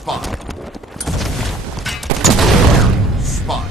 Spot. Spot.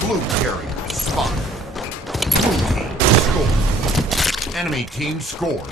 Blue carrier. Spot. Blue team Score. Enemy team scored.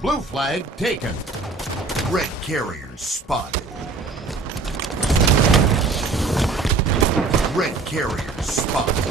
Blue flag taken. Red carrier Spot. Red carrier Spot.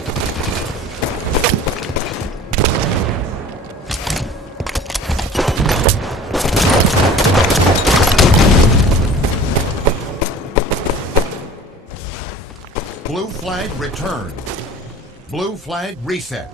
Flag returned. Blue flag reset.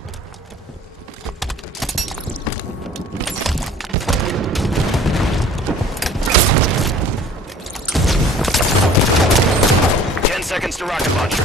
Ten seconds to rocket launcher.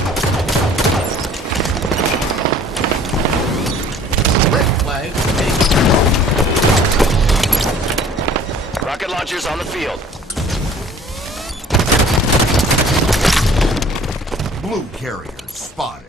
Red flag. Rocket launchers on the field. Blue carriers spotted.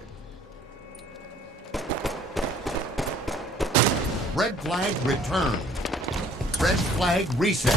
Red flag returned. Red flag reset.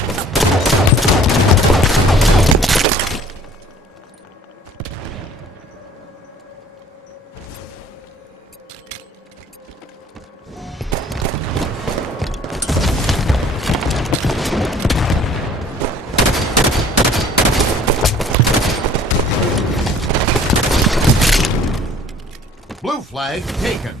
Flag taken.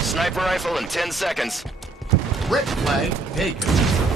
Sniper rifle in 10 seconds. Red flag taken.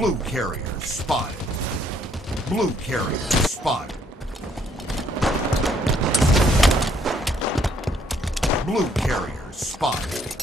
Blue carrier spotted. Blue carrier spotted. Blue carrier spotted.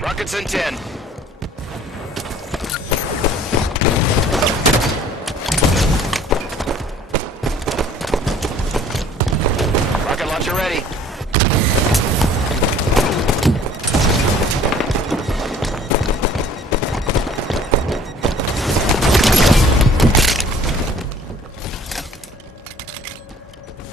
Rockets in 10.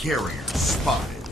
Carrier spotted.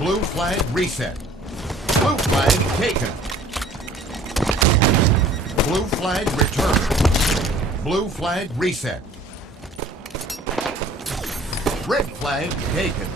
Blue flag reset. Blue flag taken. Blue flag returned. Blue flag reset. Red flag taken.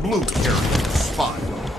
Blue carrier spotted.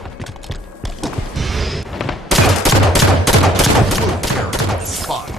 Carrier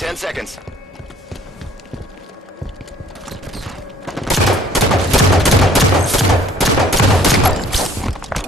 10 seconds.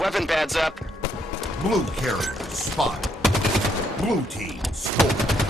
Weapon pads up. Blue carrier spotted. Blue team scored.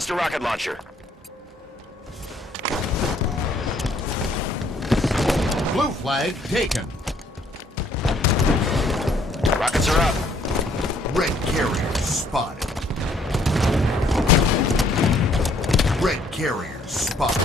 Seconds to rocket launcher. Blue flag taken. Rockets are up. Red carrier spotted. Red carrier spotted.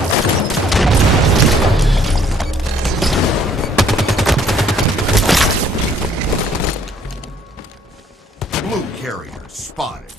Blue carrier spotted.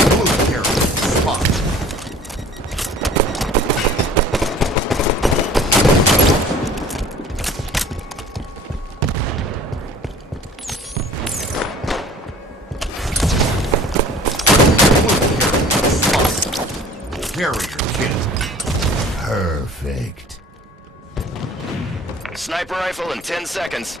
Rifle in ten seconds.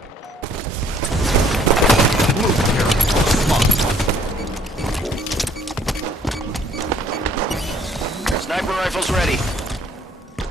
Sniper rifle's ready.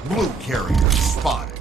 Blue carrier spotted.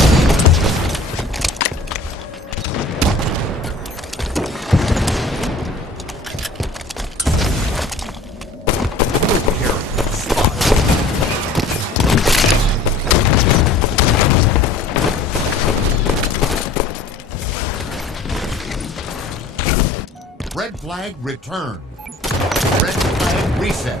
Flag returned. Red flag reset.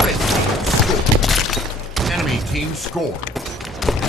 Red team scored. Enemy team scored.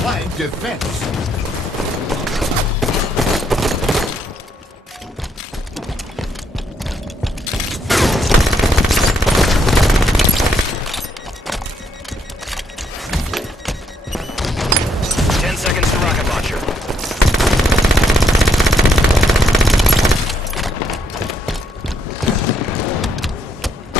Flag defense.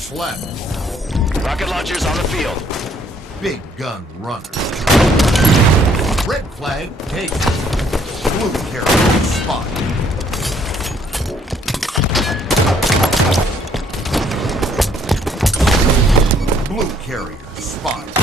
Minutes left. Rocket launcher's on the field. Big gun runner. Red flag taken. Blue carrier spotted. Blue carrier spotted.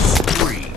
Spree.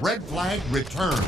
Red flag returned.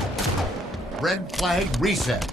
Red flag reset.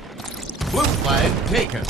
Blue flag taken.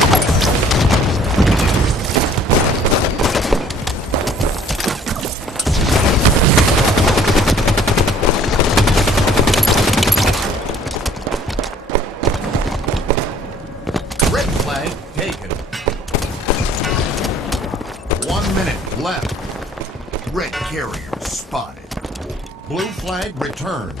Flag returned.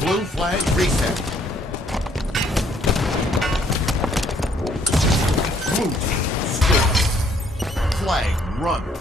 Blue flag reset. Blue team. Flag runner.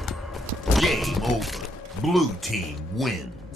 Game over. Blue team wins.